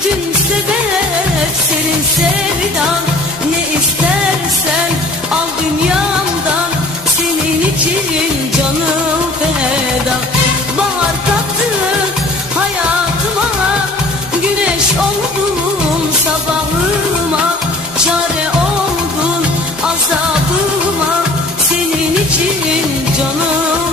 bütün sebep senin sevdan. Ne istersen al dünyamdan senin için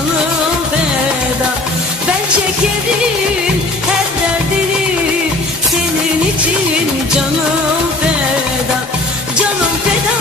canım feda. Ben çekerim her derdini, senin için canım feda. Canım feda,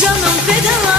canım feda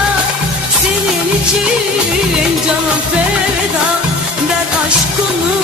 senin için canım feda. Ver aşkını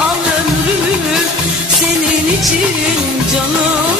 al ömrümü Senin için canım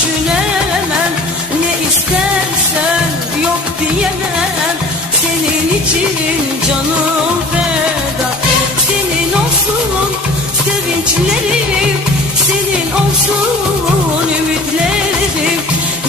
düşünemem. Ne istersen yok diyemem. Senin için canım feda. Senin olsun sevinçlerim. Senin olsun ümitlerim.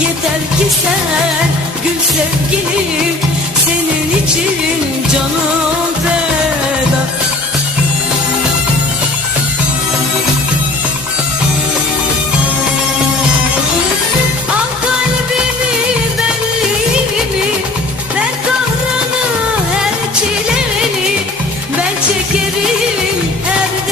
Yeter ki sen gül sevgilim. Senin için canım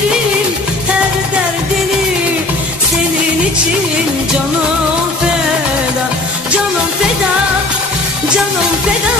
Dökerim her derdini. Senin için canım feda Canım feda Canım feda.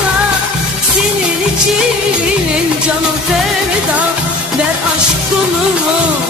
Senin için canım feda. Ver aşkını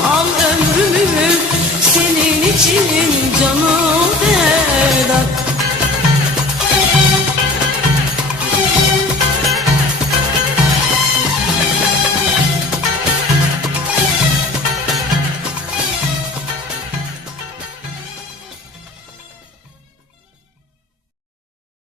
al ömrümü. Senin için